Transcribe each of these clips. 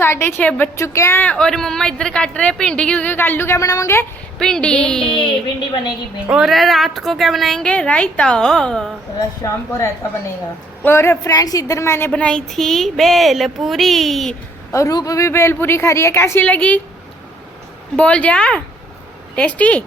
साढ़े छः बज चुके हैं और मम्मा इधर काट रहे हैं भिंडी क्योंकि आलू क्या बनाएँगे भिंडी। भिंडी बनेगी भिंडी। और रात को क्या बनाएँगे? रायता। शाम को रायता बनेगा। और फ्रेंड्स इधर मैंने बनाई थी बेल पूरी और रूप भी बेल पूरी खा रही है। कैसी लगी? बोल जा। टेस्टी?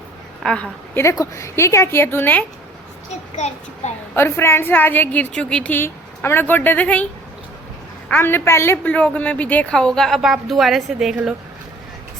आहा ये देखो ये क्या किया तूने? और फ्रेंड्स आज ये गिर चुकी थी। अपना गोड्डे दिखाई। हमने पहले ब्लॉग में भी देखा होगा अब आप दोबारा से देख लो।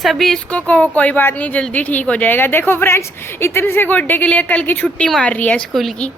सभी इसको कहो कोई बात नहीं जल्दी ठीक हो जाएगा। देखो फ्रेंड्स इतने से गोड्डे के लिए कल की छुट्टी मार रही है स्कूल की।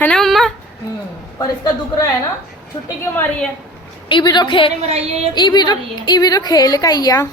है ना मम्मा? हम्म पर इसका दुख रहा है ना? छुट्टी क्यों मारी है? ये भी तो खेल है या भी तो ये भी तो खेल का ही हैं?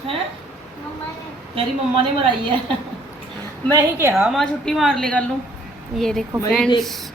मेरी मम्मा ने मराई है। मैं ही क्या माँ छुट्टी मार ले कर लूँ ये देखो फ्रेंड्स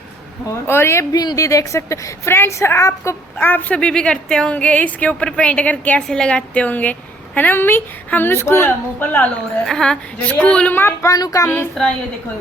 और, ये भिंडी देख सकते हो। फ्रेंड्स आपको आप सभी भी करते होंगे इसके ऊपर पेंट करके ऐसे लगाते होंगे। है ना मम्मी? हमने स्कूल हाँ स्कूल में नु काम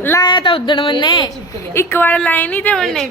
लाया था उदन मैंने। एक बार लाए नहीं थे मैंने।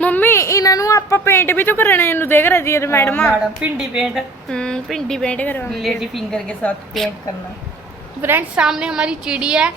मम्मी इन्हों आप पेंट भी तो करने देख रही हम्म, है मैडम। पिंडी पेंट पिंडी पेंट करवा लेडी फिंगर के साथ पेंट करना। फ्रेंड्स सामने हमारी चिड़ी है।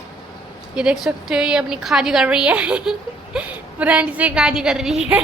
ये देख सकते हो ये अपनी खाज कर रही है। फ्रेंड से खाजी कर रही है।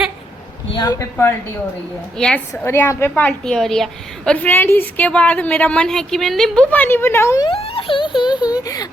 यहाँ पे पार्टी हो रही है। यस yes, और यहाँ पे पार्टी हो रही है। और फ्रेंड इसके बाद मेरा मन है कि मैं नींबू पानी बनाऊँ।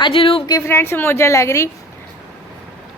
आज रूप के फ्रेंड से मौजा लग रही।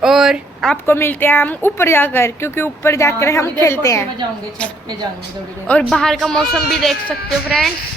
और आपको मिलते हैं हम ऊपर जाकर क्योंकि ऊपर जाकर हाँ, हम खेलते हैं। और बाहर का मौसम भी देख सकते हो फ्रेंड्स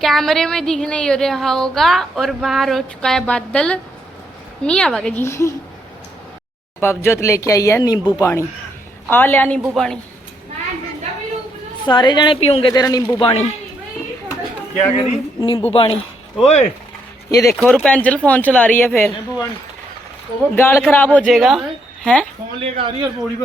कैमरे में दिख नहीं हो रहा होगा और बाहर हो चुका है बादल। मियाँ बागा जी। ਪਵਜੋਤ ਲੈ ਕੇ ਆਈ ਹੈ ਨਿੰਬੂ ਪਾਣੀ। ਆ ਲਿਆ ਨਿੰਬੂ ਪਾਣੀ। ਸਾਰੇ ਜਣੇ ਪੀਉਂਗੇ ਤੇਰਾ ਨਿੰਬੂ ਪਾਣੀ। ਨਿੰਬੂ ਪਾਣੀ। ਓਏ। ਇਹ ਦੇਖੋ ਰੁਪੈਂਜਲ ਫੋਨ ਚਲਾ ਰਹੀ ਹੈ ਫਿਰ। ਨਿੰਬੂ ਗਾਲ ਖਰਾਬ ਹੋ ਜਾਏਗਾ। ਹੈ? ਫੋਨ ਲੈ ਕੇ ਆ ਰਹੀ ਹੈ ਬੋੜੀ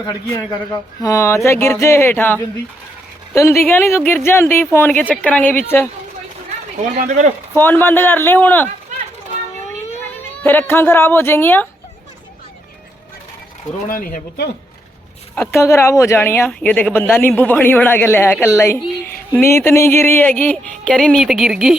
ਹਾਂ ਚਾਹੇ ਗਿਰ ਹੇਠਾਂ ਤੈਨੂੰ ਦਿਖਿਆ ਨਹੀਂ ਤੂੰ ਗਿਰ ਜਾਂਦੀ ਫੋਨ ਕੇ ਚੱਕਰਾਂਗੇ ਵਿੱਚ? ਫੋਨ ਬੰਦ ਕਰੋ। ਫੋਨ ਬੰਦ ਕਰ ਲੈ ਹੁਣ। ਫਿਰ ਅੱਖਾਂ ਖਰਾਬ ਹੋ ਜਾਣਗੀਆਂ ਰੋਣਾ ਨਹੀਂ ਹੈ ਪੁੱਤ। ਅੱਖਾਂ ਖਰਾਬ ਹੋ ਜਾਣੀਆਂ। ਇਹ ਦੇਖ ਬੰਦਾ ਨਿੰਬੂ ਪਾਣੀ ਬਣਾ ਕੇ ਲਿਆ ਕੱਲਾ ਹੀ। ਨੀਤ ਨਹੀਂ ਗਿਰੀ ਹੈਗੀ। ਕਹਿ ਰਹੀ ਨੀਤ ਗਿਰ ਗਈ।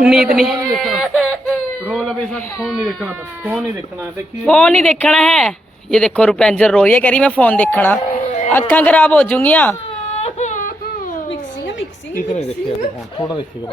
ਨੀਤ ਨਹੀਂ। ਰੋ ਲਵੇ ਸਾ ਫੋਨ ਨਹੀਂ ਦੇਖਣਾ ਫੋਨ ਨਹੀਂ ਦੇਖਣਾ। ਦੇਖੀ ਫੋਨ ਨਹੀਂ ਦੇਖਣਾ ਹੈ। ਇਹ ਦੇਖੋ ਰੁਪੈਂਜਰ ਰੋ ਹੈ ਕਹਿ ਮੈਂ ਫੋਨ ਦੇਖਣਾ। ਅੱਖਾਂ ਖਰਾਬ ਹੋ ਜੂਗੀਆਂ। ਮਿਕਸਿੰਗ ਮਿਕਸਿੰਗ ਇਤਨੇ ਦੇਖਿਆ ਥੋੜਾ ਦੇਖੀ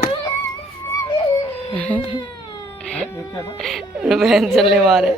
ਰੁਪੈਂਜਰ ਨੇ ਮਾਰਿਆ।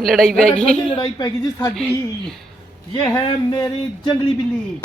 ਲੜਾਈ ਪੈ ਗਈ ਲੜਾਈ ਪੈ ਗਈ ਜੀ ਸਾਡੀ। ਇਹ ਹੈ ਮੇਰੀ ਜੰਗਲੀ ਬਿੱਲੀ।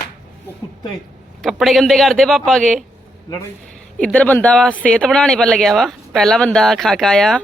ਉਹ ਕੁੱਤੇ। ਕੱਪੜੇ ਗੰਦੇ ਕਰਦੇ ਪਾਪਾ ਕੇ। ਲੜਾਈ। ਇੱਧਰ ਬੰਦਾ ਵਾ ਸਿਹਤ ਬਣਾਣੇ ਪਰ ਲੱਗਿਆ ਵਾ। ਪਹਿਲਾ ਬੰਦਾ ਖਾ ਕੇ ਆਇਆ।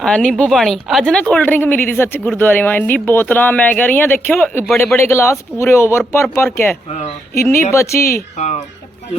ਆ ਨਿੰਬੂ ਪਾਣੀ। ਅੱਜ ਨਾ ਕੋਲਡ ਡਰਿੰਕ ਮਿਲੀ ਦੀ ਸੱਚ ਗੁਰਦੁਆਰੇ ਵਾਂ। ਇੰਨੀ ਬੋਤਲਾਂ ਮੈਂ ਕਹ ਰਹੀ ਆ ਦੇਖਿਓ ਬੜੇ ਬੜੇ ਗਲਾਸ ਪੂਰੇ ਓਵਰ ਭਰ ਭਰ ਕੇ। ਇੰਨੀ ਬਚੀ।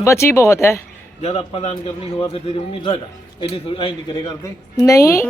ਬਚੀ ਬਹੁਤ ਹੈ। ਜਦ ਆਪਾਂ ਦਾਨ ਕਰਨੀ ਹੋਵਾ ਫਿਰ ਤੇਰੀ ਉਮੀਦ ਸਾਡਾ ਇੰਨੀ ਥੋੜੀ ਐਂ ਨਹੀਂ ਕਰੇ ਕਰਦੇ। ਨਹੀਂ।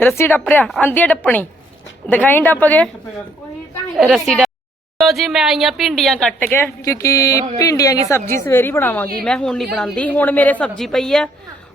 ਰੱਸੀ ਟੱਪ ਰਿਆ ਆਂਦੀ ਆ ਟੱਪਣੀ। ਦਿਖਾਈ ਟੱਪ ਕੇ ਰੱਸੀ ਟੱਪ ਲੋ ਜੀ, ਮੈਂ ਆਈਆਂ ਭਿੰਡੀਆਂ ਕੱਟ ਕੇ, ਕਿਉਂਕਿ ਭਿੰਡੀਆਂ ਦੀ ਸਬਜ਼ੀ ਸਵੇਰੀ ਬਣਾਵਾਂਗੀ। ਮੈਂ ਹੁਣ ਨਹੀਂ ਬਣਾਉਂਦੀ ਹੁਣ ਮੇਰੇ ਸਬਜ਼ੀ ਪਈ ਹੈ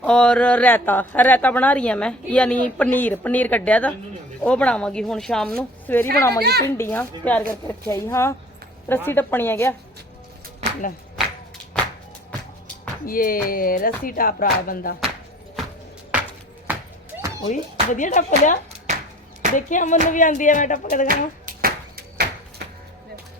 ਔਰ ਰਾਇਤਾ। ਰਾਇਤਾ ਬਣਾ ਰਹੀ ਹਾਂ ਮੈਂ। ਯਾਨੀ ਪਨੀਰ। ਪਨੀਰ ਕੱਢਿਆ ਦਾ ਉਹ ਬਣਾਵਾਂਗੀ ਹੁਣ ਸ਼ਾਮ ਨੂੰ। ਸਵੇਰੀ ਬਣਾਵਾਂਗੀ ਭਿੰਡੀਆਂ। ਤਿਆਰ ਕਰਕੇ ਰੱਖਿਆ ਜੀ। ਹਾਂ। ਰੱਸੀ ਟੱਪਣੀ ਆ। ਗਿਆ ਲੈ। ਇਹ ਰੱਸੀ ਟਾਪ ਰਹਾ ਹੈ ਬੰਦਾ। ਓਏ ਵਧੀਆ ਟੱਪ ਲਿਆ। ਦੇਖਿਆ ਅਮਨ ਨੂੰ ਵੀ ਆਂਦੀ ਹੈ ਮੈਂ ਟੱਪ ਕੇ ਦਿਖਾਵਾਂ।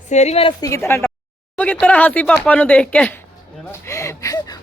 ਸੇਰੀ ਮੈਂ ਰੱਸੀ ਕੀ ਤਰ੍ਹਾਂ ਟੱਪ ਕੀ ਤਰ੍ਹਾਂ ਹੱਸੀ ਪਾਪਾ ਨੂੰ ਦੇਖ ਕੇ।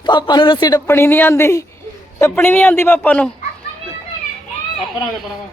ਪਾਪਾ ਨੂੰ ਰੱਸੀ ਟੱਪਣੀ ਨਹੀਂ ਆਂਦੀ। ਟੱਪਣੀ ਨਹੀਂ ਆਂਦੀ ਪਾਪਾ ਨੂੰ। ਆਪਣਾ ਦੇ ਪਰਾਂ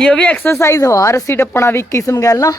ਇਹ ਵੀ ਐਕਸਰਸਾਈਜ਼ ਹੋਆ ਰੱਸੀ ਟੱਪਣਾ ਵੀ ਇੱਕ ਕਿਸਮ ਗੱਲ ਨਾ।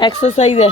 ਐਕਸਰਸਾਈਜ਼ ਹੈ।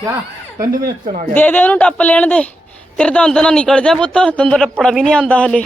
ਕਿਆ? ਕੰਡੇ ਵਿੱਚ ਚਲਾ ਗਿਆ। ਦੇ ਦੇ ਉਹਨੂੰ ਟੱਪ ਲੈਣ ਦੇ। ਤੇਰੇ ਦੰਦ ਨਾ ਨਿਕਲ ਜਾ ਪੁੱਤ। ਦੰਦ ਟੱਪੜਾ ਵੀ ਨਹੀਂ ਆਂਦਾ ਹਲੇ।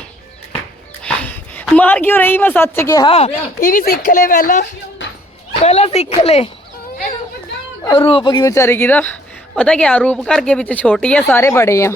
ਮਾਰ ਕਿਉਂ ਰਹੀ ਮੈਂ ਸੱਚ ਕਿਹਾ? ਇਹ ਵੀ ਸਿੱਖ ਲੈ ਪਹਿਲਾਂ। ਪਹਿਲਾਂ ਸਿੱਖ ਲੈ। ਰੂਪ ਕੀ ਵਿਚਾਰੀ ਕੀ ਪਤਾ ਕਿ ਆ ਰੂਪ ਘਰ ਦੇ ਵਿੱਚ ਛੋਟੀ ਆ ਸਾਰੇ ਬੜੇ ਆ।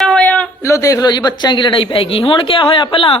ਹੋਇਆ? ਲੋ ਦੇਖ ਲੋ ਜੀ ਬੱਚਿਆਂ ਦੀ ਲੜਾਈ ਪੈ ਗਈ। ਹੁਣ ਕੀ ਹੋਇਆ ਭਲਾ?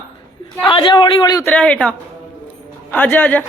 आजा हौली हौली उतरिया हेठा। आजा आजा।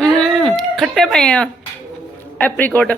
हम्म, खट्टे पे हैं। एप्रीकोट।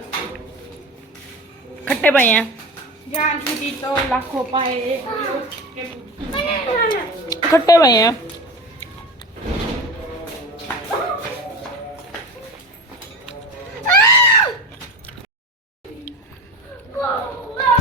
खट्टे पे हैं। जान पाए। पे हैं।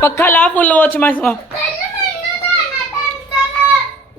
ਪੱਖਾ ਲਾ ਫੁੱਲ ਵਾਚ ਮੈਂ ਸੁਆ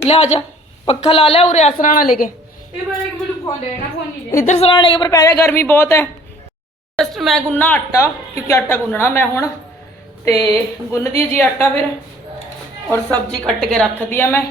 ਲੈ ਆ ਜਾ ਪੱਖਾ ਲਾ ਲੈ ਉਰੇ ਆਸਰਾਣਾ ਲੈ ਕੇ। ਇਹ ਬੋਲੇ ਕਿ ਮੈਨੂੰ ਫੋਨ ਦੇਣਾ ਫੋਨ ਨਹੀਂ ਦੇ ਇੱਧਰ ਸਰਾਣੇ ਕੇ ਪਰ ਪੈ ਜਾ ਗਰਮੀ ਬਹੁਤ ਹੈ। ਜਸਟ ਮੈਂ ਗੁੰਨਾ ਆਟਾ ਕਿਉਂਕਿ ਆਟਾ ਗੁੰਨਣਾ ਮੈਂ ਹੁਣ। ਤੇ ਗੁੰਨਦੀ ਜੀ ਆਟਾ ਫਿਰ ਔਰ ਸਬਜ਼ੀ ਕੱਟ ਕੇ ਰੱਖਦੀ ਆ ਮੈਂ।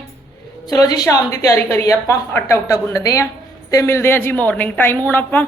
ਚਲੋ ਜੀ ਸ਼ਾਮ ਦੀ ਤਿਆਰੀ ਕਰੀਏ ਆਪਾਂ ਆਟਾ ਉਟਾ ਗੁੰਨਦੇ ਆ। ਤੇ ਮਿਲਦੇ ਆ ਜੀ ਮਾਰਨਿੰਗ ਟਾਈਮ ਹੁਣ ਆਪਾਂ।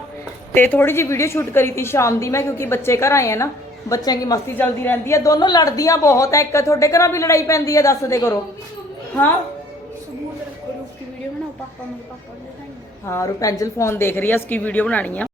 ਤੇ ਥੋੜੀ ਜੀ ਵੀਡੀਓ ਸ਼ੂਟ ਕਰੀ ਤੀ ਸ਼ਾਮ ਦੀ ਮੈਂ ਕਿਉਂਕਿ ਬੱਚੇ ਘਰ ਆਏ ਆ ਨਾ। ਬੱਚਿਆਂ ਦੀ ਮਸਤੀ ਚੱਲਦੀ ਰਹਿੰਦੀ ਹੈ। ਦੋਨੋਂ ਲੜਦੀਆਂ ਬਹੁਤ ਹੈ। ਇੱਕ ਤੁਹਾਡੇ ਘਰਾਂ ਵੀ ਲੜਾਈ ਪੈਂਦੀ ਹੈ ਦੱਸ ਕਰੋ। ਹਾਂ? ਹਾਂ ਰੁਪੈਂਜਲ ਫੋਨ ਦੇਖ ਰਹੀ ਹੈ ਉਸकी ਵੀਡੀਓ ਬਣਾਣੀ ਹੈ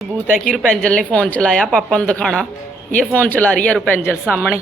ਸਬੂਤ ਹੈ ਕਿ ਰੁਪੈਂਜਲ ਨੇ ਫੋਨ ਚਲਾਇਆ ਪਾਪਾ ਨੂੰ ਦਿਖਾਣਾ ਇਹ ਫੋਨ ਚਲਾ ਰਹੀ ਹੈ ਰੁਪੈਂਜਲ ਸਾਹਮਣੇ।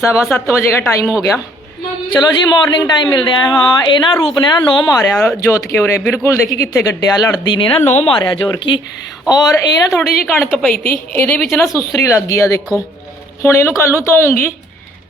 ਸਵਾ 7 ਵਜੇ ਦਾ ਟਾਈਮ ਹੋ ਗਿਆ। ਚਲੋ ਜੀ ਮਾਰਨਿੰਗ ਟਾਈਮ ਮਿਲਦੇ ਆ। ਹਾਂ, ਇਹ ਨਾ ਰੂਪ ਨੇ ਨਾ ਨੋ ਮਾਰਿਆ ਜੋਤ ਕੇ ਉਰੇ। ਬਿਲਕੁਲ ਦੇਖੀ ਕਿੱਥੇ ਗੱਡਿਆ, ਲੜਦੀ ਨੇ ਨਾ ਨੋ ਮਾਰਿਆ ਜੋਰ ਕੀ। ਔਰ ਇਹ ਨਾ ਥੋੜੀ ਜੀ ਕਣਕ ਪਈ ਤੀ। ਇਹਦੇ ਵਿੱਚ ਨਾ ਸੁਸਰੀ ਲੱਗ ਗਈ ਆ, ਦੇਖੋ। ਹੁਣ ਇਹਨੂੰ ਕੱਲ ਨੂੰ ਧੋਉਂਗੀ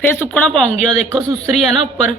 ਫੇਰ ਸੁੱਕਣਾ ਪਾਉਂਗੀ ਆ ਦੇਖੋ, ਸੁਸਰੀ ਹੈ ਨਾ ਉੱਪਰ।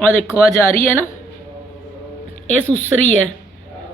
ਆ ਦੇਖੋ ਆ ਜਾ ਰਹੀ ਹੈ ਨਾ। ਇਹ ਸੁਸਰੀ ਹੈ।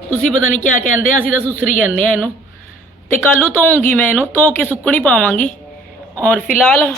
ਤੁਸੀਂ ਪਤਾ ਨਹੀਂ ਕਿਆ ਕਹਿੰਦੇ ਆ, ਅਸੀਂ ਤਾਂ ਸੁਸਰੀ ਕਹਿੰਦੇ ਆ ਇਹਨੂੰ। ਤੇ ਕੱਲ ਨੂੰ ਧੋਉਂਗੀ ਮੈਂ ਇਹਨੂੰ, ਧੋ ਕੇ ਸੁੱਕਣੀ ਪਾਵਾਂਗੀ। ਔਰ ਫਿਲਹਾਲ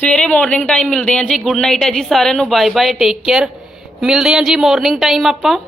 ਸਵੇਰੇ ਮਾਰਨਿੰਗ ਟਾਈਮ ਮਿਲਦੇ ਆ ਜੀ। ਗੁੱਡ ਨਾਈਟ ਹੈ ਜੀ ਸਾਰਿਆਂ ਨੂੰ। ਬਾਏ ਬਾਏ ਟੇਕ ਕੇਅਰ ਮਿਲਦੇ ਆ ਜੀ ਮਾਰਨਿੰਗ ਟਾਈਮ ਆਪਾਂ।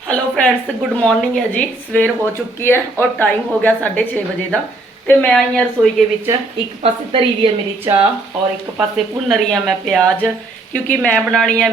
ਹੈਲੋ ਫਰੈਂਡਸ ਗੁੱਡ ਮਾਰਨਿੰਗ ਹੈ ਜੀ। ਸਵੇਰ ਹੋ ਚੁੱਕੀ ਹੈ ਔਰ ਟਾਈਮ ਹੋ ਗਿਆ 6:30 ਵਜੇ ਦਾ। ਤੇ ਮੈਂ ਆਈ ਹਾਂ ਰਸੋਈ ਦੇ ਵਿੱਚ। ਇੱਕ ਪਾਸੇ ਧਰੀ ਵੀ ਹੈ ਮੇਰੀ ਚਾਹ ਔਰ ਇੱਕ ਪਾਸੇ ਭੁੰਨ ਰਹੀ ਹਾਂ ਮੈਂ ਪਿਆਜ਼। ਕਿਉਂਕਿ ਮੈਂ ਬਣਾਣੀ ਹੈ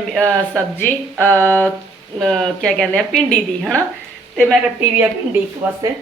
ਸਬਜ਼ੀ ਅਹ, ਕਿਆ ਕਹਿੰਦੇ ਆ ਭਿੰਡੀ ਦੀ ਹਨਾ? ਤੇ ਮੈਂ ਕੱਟੀ ਵੀ ਆ ਭਿੰਡੀ ਇੱਕ ਪਾਸੇ।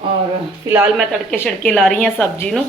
ਔਰ ਫਿਲਹਾਲ ਮੈਂ ਤੜਕੇ ਛੜਕੇ ਲਾ ਰਹੀ ਹਾਂ ਸਬਜ਼ੀ ਨੂੰ।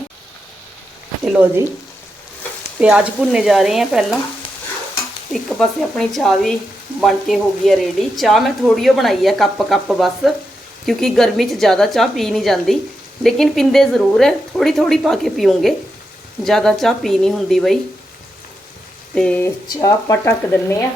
ਤੇ ਲੋ ਜੀ, ਪਿਆਜ਼ ਭੁੰਨੇ ਜਾ ਰਹੇ ਆ ਪਹਿਲਾਂ। ਇੱਕ ਪਾਸੇ ਆਪਣੀ ਚਾਹ ਵੀ ਬਣ ਕੇ ਹੋ ਗਈ ਹੈ ਰੈਡੀ ਚਾਹ ਮੈਂ ਥੋੜੀ ਓ ਬਣਾਈ ਹੈ, ਕੱਪ ਕੱਪ ਬਸ, ਕਿਉਂਕਿ ਗਰਮੀ 'ਚ ਜ਼ਿਆਦਾ ਚਾਹ ਪੀ ਨਹੀਂ ਜਾਂਦੀ। ਲੇਕਿਨ ਪਿੰਦੇ ਜ਼ਰੂਰ ਹੈ ਥੋੜੀ ਥੋੜੀ ਪਾ ਕੇ ਪੀਉਂਗੇ ਜ਼ਿਆਦਾ ਚਾਹ ਪੀ ਨਹੀਂ ਹੁੰਦੀ ਬਈ। ਤੇ ਚਾਹ ਆਪਾਂ ਢੱਕ ਦਿੰਨੇ ਆ।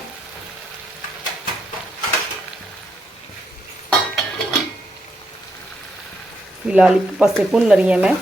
ਫਿਲਹਾਲ ਇੱਕ ਪਾਸੇ ਭੁੰਨ ਰਹੀ ਹਾਂ ਮੈਂ।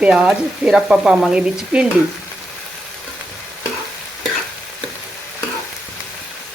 ਪਿਆਜ਼, ਫਿਰ ਆਪਾਂ ਪਾਵਾਂਗੇ ਵਿੱਚ ਭਿੰਡੀ।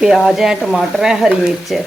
ਪਿਆਜ਼ ਹੈ ਟਮਾਟਰ ਹੈ ਹਰੀ ਮਿਰਚ ਹੈ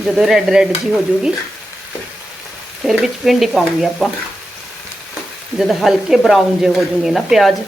ਜਦੋਂ ਰੈੱਡ ਰੈੱਡ ਜੀ ਹੋ ਜੂਗੀ, ਫਿਰ ਵਿੱਚ ਭਿੰਡੀ ਪਾਉਂਗੇ ਆਪਾਂ। ਜਦ ਹਲਕੇ ਬਰਾਊਨ ਜੇ ਹੋ ਜੂਗੇ ਨਾ ਪਿਆਜ਼।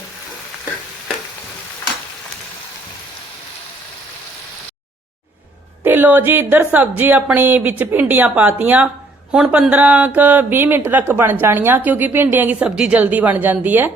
ਤੇ ਲੋ ਜੀ, ਇੱਧਰ ਸਬਜ਼ੀ ਆਪਣੀ ਵਿੱਚ ਭਿੰਡੀਆਂ ਪਾਤੀਆਂ। ਹੁਣ 15 ਕ 20 ਮਿੰਟ ਤੱਕ ਬਣ ਜਾਣੀਆਂ, ਕਿਉਂਕਿ ਭਿੰਡੀਆਂ ਦੀ ਸਬਜ਼ੀ ਜਲਦੀ ਬਣ ਜਾਂਦੀ ਹੈ।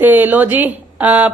ਤੇ ਲੋ ਜੀ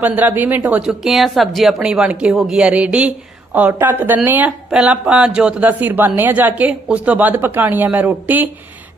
15 20 ਮਿੰਟ ਹੋ ਚੁੱਕੇ ਆ, ਸਬਜ਼ੀ ਆਪਣੀ ਬਣ ਕੇ ਹੋ ਗਈ ਆ ਰੈਡੀ ਔਰ ਢੱਕ ਦਿੰਨੇ ਆ। ਪਹਿਲਾਂ ਆਪਾਂ ਜੋਤ ਦਾ ਸਿਰ ਬੰਨਨੇ ਆ ਜਾ ਕੇ, ਉਸ ਤੋਂ ਬਾਅਦ ਪਕਾਣੀ ਆ ਮੈਂ ਰੋਟੀ।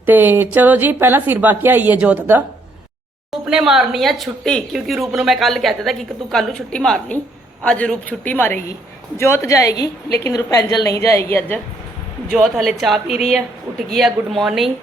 ਤੇ ਚਲੋ ਜੀ, ਪਹਿਲਾਂ ਸਿਰ ਬਾ ਕੇ ਆਈ ਹੈ ਜੋਤ ਦਾ। ਰੂਪ ਨੇ ਮਾਰਨੀ ਆ ਛੁੱਟੀ, ਕਿਉਂਕਿ ਰੂਪ ਨੂੰ ਮੈਂ ਕੱਲ ਕਹਿ ਦਿੱਤਾ ਕਿ ਤੂੰ ਕੱਲ ਨੂੰ ਛੁੱਟੀ ਮਾਰਨੀ, ਅੱਜ ਰੂਪ ਛੁੱਟੀ ਮਾਰੇਗੀ। ਜੋਤ ਜਾਏਗੀ, ਲੇਕਿਨ ਰੁਪੈਂਜਲ ਨਹੀਂ ਜਾਏਗੀ ਅੱਜ। ਜੋਤ ਹਲੇ ਚਾਹ ਪੀ ਰਹੀ ਹੈ ਉੱਠ ਗਈ ਹੈ ਗੁੱਡ ਮਾਰਨਿੰਗ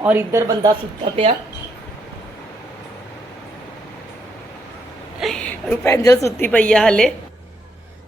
ਔਰ ਇੱਧਰ ਬੰਦਾ ਸੁੱਤਾ ਪਿਆ ਰੁਪੈਂਜਲ ਸੁੱਤੀ ਪਈ ਆ ਹਲੇ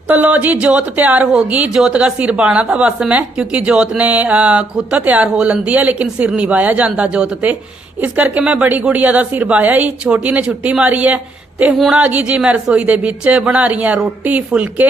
तो लो जी जोत तैयार होगी जोत का सिर बाना था बस मैं क्योंकि जोत ने अ, खुद तो तैयार हो लंदी है लेकिन सिर नहीं बाया ਜਾਂਦਾ ਜੋਤ ਤੇ ਇਸ ਕਰਕੇ ਮੈਂ ਬੜੀ ਗੁੜੀਆ ਦਾ ਸਿਰ ਬਾਇਆ ਹੀ ਛੋਟੀ ਨੇ ਛੁੱਟੀ ਮਾਰੀ ਹੈ ਤੇ ਹੁਣ ਆ ਗਈ ਜੀ ਮੈਂ ਰਸੋਈ ਦੇ ਵਿੱਚ ਬਣਾ ਰਹੀ ਹਾਂ ਰੋਟੀ ਫੁਲਕੇ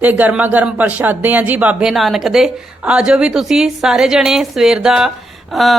ਤੇ ਗਰਮਾ ਗਰਮ ਪ੍ਰਸ਼ਾਦੇ ਆ ਜੀ ਬਾਬੇ ਨਾਨਕ ਦੇ। ਆਜੋ ਵੀ ਤੁਸੀਂ ਸਾਰੇ ਜਣੇ ਸਵੇਰ ਦਾ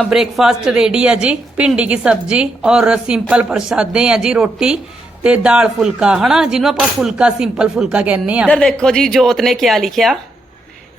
ਬ੍ਰੇਕਫਾਸਟ ਰੈਡੀ ਹੈ ਜੀ, ਭਿੰਡੀ ਦੀ ਸਬਜ਼ੀ ਔਰ ਸਿੰਪਲ ਪ੍ਰਸ਼ਾਦੇ ਆ ਜੀ, ਰੋਟੀ ਤੇ ਦਾਲ ਫੁਲਕਾ, ਹਨਾ? ਜਿਹਨੂੰ ਆਪਾਂ ਫੁਲਕਾ ਸਿੰਪਲ ਫੁਲਕਾ ਕਹਿੰਦੇ ਆ। ਇੱਧਰ ਦੇਖੋ ਜੀ, ਜੋਤ ਨੇ ਕਿਆ ਲਿਖਿਆ?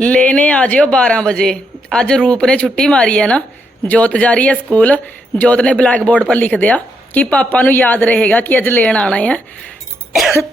ਲੈਨੇ ਆ ਜਿਓ 12 ਵਜੇ। ਅੱਜ ਰੂਪ ਨੇ ਛੁੱਟੀ ਮਾਰੀ ਹੈ ਨਾ? ਜੋਤ ਜਾ ਰਹੀ ਹੈ ਸਕੂਲ। ਜੋਤ ਨੇ ਬਲੈਕ ਬੋਰਡ ਪਰ ਲਿਖ ਦਿਆ ਕਿ ਪਾਪਾ ਨੂੰ ਯਾਦ ਰਹੇਗਾ ਕਿ ਅੱਜ ਲੈਣ ਆਣਾ ਹੈ।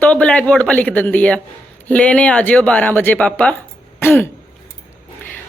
ਤੋਂ ਬਲੈਕ ਬੋਰਡ ਪਰ ਲਿਖ ਦਿੰਦੀ ਹੈ। लेने आ जियो 12 बजे पापा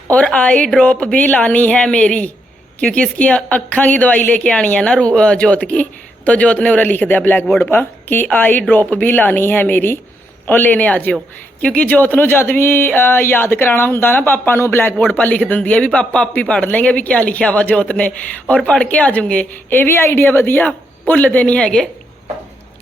और आई ड्रॉप भी लानी है मेरी क्योंकि इसकी अखा की दवाई लेके आनी है ना रू- अ, जोत की तो जोत ने उरा लिख दिया ब्लैक बोर्ड पर कि आई ड्रॉप भी लानी है मेरी ਔਰ ਲੈਣੇ ਆ ਜਿਓ ਕਿਉਂਕਿ ਜੋਤ ਨੂੰ ਜਦ ਵੀ ਅ, ਯਾਦ ਕਰਾਉਣਾ ਹੁੰਦਾ ਨਾ ਪਾਪਾ ਨੂੰ ਬਲੈਕ ਬੋਰਡ 'ਪਰ ਲਿਖ ਦਿੰਦੀ ਹੈ ਵੀ ਪਾਪਾ ਆਪ ਹੀ ਪੜ੍ਹ ਲੈਂਗੇ ਵੀ ਕੀ ਲਿਖਿਆ ਵਾ ਜੋਤ ਨੇ ਔਰ ਪੜ੍ਹ ਕੇ ਆ ਜਾਊਂਗੇ ਇਹ ਵੀ ਆਈਡੀਆ ਵਧੀਆ ਭੁੱਲਦੇ ਨਹੀਂ ਹੈਗੇ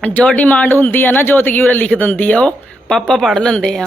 ਜੋ ਡਿਮਾਂਡ ਹੁੰਦੀ ਆ ਨਾ ਜੋਤ ਕੀ ਉਰੇ ਲਿਖ ਦਿੰਦੀ ਆ ਉਹ पापा पढ़ लेंगे ਆ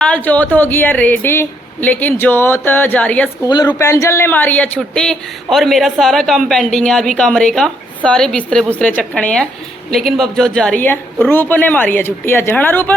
फ़िलहाल जोत हो गई है रेडी, लेकिन जोत जा रही है स्कूल। रुपेंजल ने मारी है छुट्टी, और मेरा सारा काम पेंडिंग है अभी कमरे का सारे बिस्तरे बुस्तरे चखने हैं, लेकिन बब जोत जा रही है। रूप ने मारी है छुट्टी अज है ना रूप?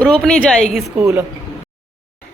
रूप नहीं जाएगी स्कूल।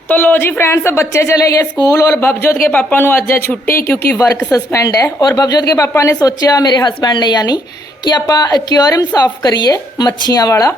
तो लो जी फ्रेंड्स बच्चे चले गए स्कूल, और भवजोत के पापा नु अज है छुट्टी, क्योंकि वर्क सस्पेंड है। और भवजोत के पापा ने सोचा मेरे हस्बैंड ने यानी कि आप क्योरम साफ़ करिए मच्छियाँ वाला।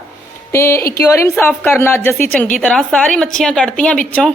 ਤੇ ਐਕਿਊਰੀਅਮ ਸਾਫ਼ ਕਰਨਾ ਅੱਜ ਅਸੀਂ ਚੰਗੀ ਤਰ੍ਹਾਂ ਸਾਰੀ ਮੱਛੀਆਂ ਕੱਢਤੀਆਂ ਵਿੱਚੋਂ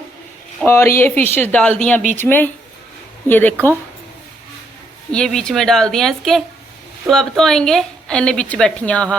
और ये फिश डाल दिया बीच में ये देखो ये बीच में डाल दिया इसके तो अब तो आएंगे इन्हें बीच बैठियां आहा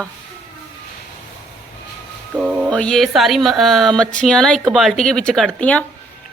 तो ये सारी म- अ, मच्छियाँ ना एक बाल्टी के बीच कटतियाँ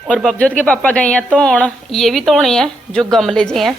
और बबजोत के पापा गए हैं धोन ये भी धोने हैं जो गमले जे हैं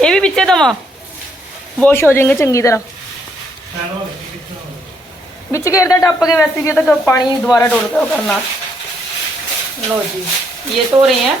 ये भी पीछे दवा वॉश हो जाएंगे चंगी तरह ਵਿੱਚ ਘੇਰਦਾ ਟੱਪ ਕੇ ਵੈਸੇ ਵੀ ਇਹ ਤਾਂ ਪਾਣੀ ਦੁਬਾਰਾ ਡੋਲ ਕੇ ਉਹ ਕਰਨਾ लो जी ये तो रहे हैं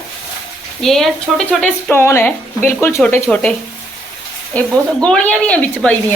ये है छोटे छोटे स्टोन है बिल्कुल छोटे छोटे ये बहुत गोलियां भी हैं बिच पाई हुई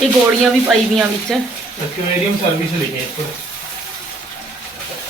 ये गोलियां भी पाई हुई बिच एक्वेरियम सर्विस लिखे इस पर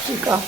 ठीक है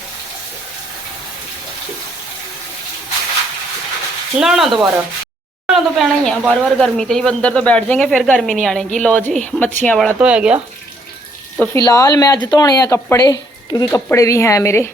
नहाना दोबारा नहाना तो पैना ही है बार बार गर्मी ते ही अंदर तो बैठ जाएंगे फिर गर्मी नहीं आनेगी लो जी मच्छियाँ वाला धोया गया तो फिलहाल मैं अज धोने हैं कपड़े क्योंकि कपड़े भी हैं मेरे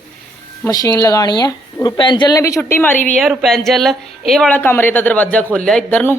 मशीन लगानी है रुपेंजल ने भी छुट्टी मारी हुई है रुपेंजल ये वाला कमरे का दरवाज़ा खोलिया इधर ਨੂੰ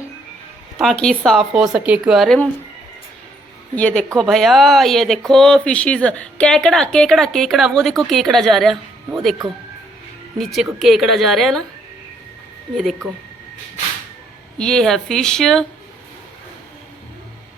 ਤਾਂ ਕਿ ਸਾਫ਼ ਹੋ ਸਕੇ एक्वेरियम ये देखो भैया ये देखो फिशेस केकड़ा केकड़ा केकड़ा वो देखो केकड़ा जा रहा वो देखो नीचे को केकड़ा जा रहा है ना ये देखो ये है फिश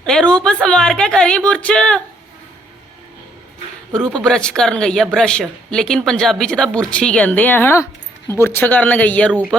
ए रूप समार के करी बुरछ ਰੂਪ ਬ੍ਰਸ਼ ਕਰਨ ਗਈ ਆ, ਬਰਸ਼। ਲੇਕਿਨ ਪੰਜਾਬੀ ਚ ਤਾਂ ਬੁਰਛੀ ਕਹਿੰਦੇ ਆ, ਹਨਾ? ਬੁਰਛ ਕਰਨ ਗਈ ਆ ਰੂਪ।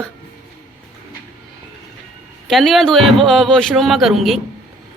ਕਹਿੰਦੀ ਮੈਂ ਦੂਏ ਵਾਸ਼ਰੂਮ ਕਰੂੰਗੀ।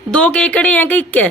ਦੋ ਕੇਕੜੇ ਆ ਕਿ ਇੱਕ ਹੈ?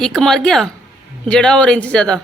ਇੱਕ ਮਰ ਗਿਆ? ਜਿਹੜਾ ਔਰੇਂਜ ਜ਼ਿਆਦਾ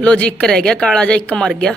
ਲੋ ਜੀ, ਇੱਕ ਰਹਿ ਗਿਆ, ਕਾਲਾ ਜਿਹਾ ਇੱਕ ਮਰ ਗਿਆ।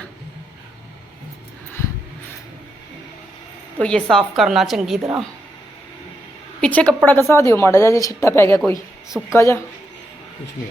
ਤੋ ਇਹ ਸਾਫ਼ ਕਰਨਾ ਚੰਗੀ ਤਰ੍ਹਾਂ। ਪਿੱਛੇ ਕੱਪੜਾ ਘਸਾ ਦਿਓ ਮਾੜਾ ਜਿਹਾ, ਜੇ ਛਿੱਟਾ ਪੈ ਗਿਆ ਕੋਈ, ਸੁੱਕਾ ਜਾ ਕੁਝ ਨਹੀਂ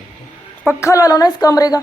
पक्खा ला लो ना इस कमरे का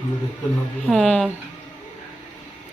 ये देख कर ना पूरा ਹੂੰ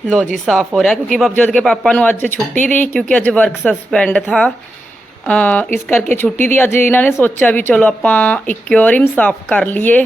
ਲੋ ਜੀ ਸਾਫ਼ ਹੋ ਰਿਹਾ ਕਿਉਂਕਿ ਬਬਜੋਤ ਕੇ ਪਾਪਾ ਨੂੰ ਅੱਜ ਛੁੱਟੀ ਦੀ ਕਿਉਂਕਿ ਅੱਜ ਵਰਕ ਸਸਪੈਂਡ ਥਾ ਅ, ਇਸ ਕਰਕੇ ਛੁੱਟੀ ਦੀ ਅੱਜ ਇਹਨਾਂ ਨੇ ਸੋਚਿਆ ਵੀ ਚਲੋ ਆਪਾਂ ਇਕਿਉਰਿਮ ਸਾਫ਼ ਕਰ ਲਈਏ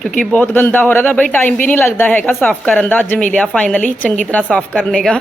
ਕਿਉਂਕਿ ਬਹੁਤ ਗੰਦਾ ਹੋ ਰਿਹਾ ਤਾਂ ਬਈ ਟਾਈਮ ਵੀ ਨਹੀਂ ਲੱਗਦਾ ਹੈਗਾ ਸਾਫ਼ ਕਰਨ ਦਾ ਅੱਜ ਮਿਲਿਆ ਫਾਈਨਲੀ ਚੰਗੀ ਤਰ੍ਹਾਂ ਸਾਫ਼ ਕਰਨੇ ਦਾ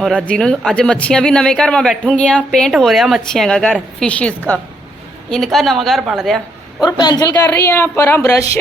ਔਰ ਅੱਜ ਇਹਨੂੰ ਅੱਜ ਮੱਛੀਆਂ ਵੀ ਨਵੇਂ ਘਰ ਮਾ ਬੈਠੂਗੀਆਂ ਪੇਂਟ ਹੋ ਰਿਹਾ ਮੱਛੀਆਂ ਦਾ ਘਰ ਫਿਸ਼ਿਸ ਦਾ ਇਨਕਾ ਨਵਾਂ ਘਰ ਬਣ ਰਿਹਾ ਔਰ ਪੈਂਚਲ ਕਰ ਰਹੀ ਆ ਪਰਾਂ ਬ੍ਰਸ਼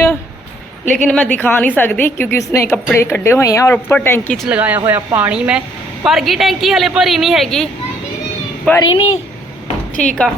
ਲੇਕਿਨ ਮੈਂ ਦਿਖਾ ਨਹੀਂ ਸਕਦੀ ਕਿਉਂਕਿ ਉਸਨੇ ਕੱਪੜੇ ਕੱਢੇ ਹੋਏ ਆ ਔਰ ਉੱਪਰ ਟੈਂਕੀ 'ਚ ਲਗਾਇਆ ਹੋਇਆ ਪਾਣੀ ਮੈਂ ਭਰ ਗਈ ਟੈਂਕੀ ਹਲੇ ਭਰੀ ਨਹੀਂ ਹੈਗੀ ਭਰੀ ਨਹੀਂ ਠੀਕ ਆ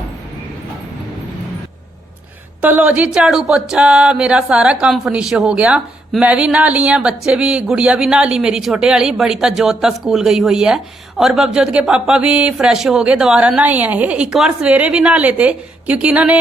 तो लो जी झाड़ू पोछा मेरा सारा काम फिनिश हो गया मैं भी नहा ली हैं बच्चे भी गुड़िया भी नहा ली मेरी छोटे वाली बड़ी ਤਾਂ ਜੋਤ ਤਾਂ ਸਕੂਲ ਗਈ ਹੋਈ ਹੈ ਔਰ ਬਬਜੋਤ ਕੇ ਪਾਪਾ ਵੀ ਫਰੈਸ਼ ਹੋ ਗਏ ਦੁਬਾਰਾ ਨਹਾਏ ਆ ਇਹ ਇੱਕ ਵਾਰ ਸਵੇਰੇ ਵੀ ਨਹਾ ਲਏ ਤੇ ਕਿਉਂਕਿ ਇਹਨਾਂ ਨੇ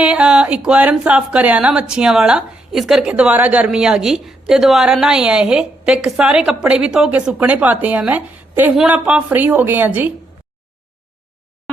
ਇਕੁਆਇਰਮ ਸਾਫ਼ ਕਰਿਆ ਨਾ ਮੱਛੀਆਂ ਵਾਲਾ ਇਸ ਕਰਕੇ ਦੁਬਾਰਾ ਗਰਮੀ ਆ ਗਈ ਤੇ ਦੁਬਾਰਾ ਨਹਾਏ ਆ ਇਹ ਤੇ ਇੱਕ ਸਾਰੇ ਕੱਪੜੇ ਵੀ ਧੋ ਕੇ ਸੁੱਕਣੇ ਪਾਤੇ ਆ ਮੈਂ ਤੇ ਹੁਣ ਆਪਾਂ ਫ੍ਰੀ ਹੋ ਗਏ ਆ ਜੀ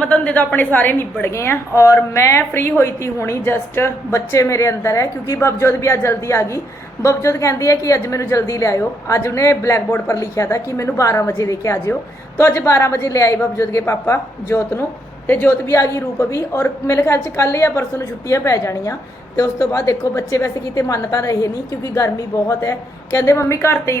ਕੰਮ ਤਾਂ ਆਪਣੇ ਸਾਰੇ ਨਿਬੜ ਗਏ ਆ ਔਰ ਮੈਂ ਫ੍ਰੀ ਹੋਈ ਤੀ ਹੁਣੀ ਜਸਟ ਬੱਚੇ ਮੇਰੇ ਅੰਦਰ ਹੈ, ਕਿਉਂਕਿ ਬਬਜੋਤ ਵੀ ਅੱਜ ਜਲਦੀ ਆ ਗਈ। ਬਬਜੋਤ ਕਹਿੰਦੀ ਹੈ ਕਿ ਅੱਜ ਮੈਨੂੰ ਜਲਦੀ ਲੈ ਅੱਜ ਉਹਨੇ ਬਲੈਕ ਬੋਰਡ ਪਰ ਲਿਖਿਆ था ਕਿ ਮੈਨੂੰ 12 ਵਜੇ ਲੈ ਕੇ ਆ ਜਿਓ। ਤਾਂ ਅੱਜ 12 ਵਜੇ ਲੈ ਆਈ ਬਬਜੋਤ ਕੇ ਪਾਪਾ, ਜੋਤ ਨੂੰ। ਤੇ ਜੋਤ ਵੀ ਆ ਗਈ, ਰੂਪ ਵੀ। ਔਰ ਮੇਰੇ ਖਿਆਲ ਚ ਕੱਲ ਜਾਂ ਪਰਸੋਂ ਨੂੰ ਛੁੱਟੀਆਂ ਪੈ ਜਾਣੀਆਂ। ਤੇ ਉਸ ਤੋਂ ਬਾਅਦ ਦੇਖੋ, ਬੱਚੇ ਵੈਸੇ ਕਿਤੇ ਮੰਨ ਤਾਂ ਰਹੇ ਨਹੀਂ ਕਿਉਂਕਿ ਗਰਮੀ ਬਹੁਤ ਹੈ। ਕਹਿੰਦੇ ਮੰਮੀ ਘਰ ਤੇ ਹੀ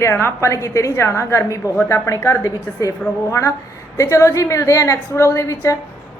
ਰਹਿਣਾ, ਆਪਾਂ ਨੇ ਕਿਤੇ ਨਹੀਂ ਜਾਣਾ। ਗਰਮੀ ਬਹੁਤ ਹੈ, ਆਪਣੇ ਘਰ ਦੇ ਵਿੱਚ ਸੇਫ ਰਹੋ, ਹਨਾ? ਤੇ ਚਲੋ ਜੀ, ਮਿਲਦੇ ਆ ਨੈਕਸਟ ਵਲੌਗ ਦੇ ਵਿੱਚ।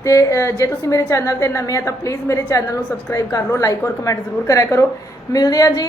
ਤੇ ਜੇ ਤੁਸੀਂ ਮੇਰੇ ਚੈਨਲ ਤੇ ਨਵੇਂ ਆ ਤਾਂ ਪਲੀਜ਼ ਮੇਰੇ ਚੈਨਲ ਨੂੰ ਸਬਸਕ੍ਰਾਈਬ ਕਰ ਲਓ ਲਾਈਕ ਔਰ ਕਮੈਂਟ ਜ਼ਰੂਰ ਕਰਿਆ ਕਰੋ। ਮਿਲਦੇ ਆ ਜੀ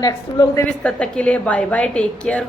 ਨੈਕਸਟ ਵਲੌਗ ਦੇ ਵਿੱਚ, ਤਦ ਤੱਕ ਕੇ ਲਈ ਬਾਏ ਬਾਏ ਟੇਕ ਕੇਅਰ